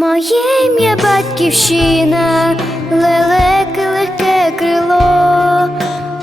Моє ім'я батьківщина, лелеке легке крило,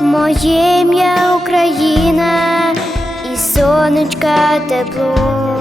моє ім'я Україна і сонечка тепло,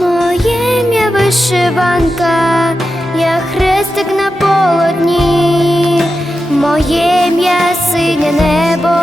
моє ім'я вишиванка, я хрестик на полотні, моє ім'я синє небо,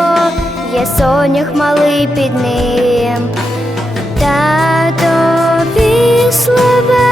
є сонях малий під ним. Татові слова.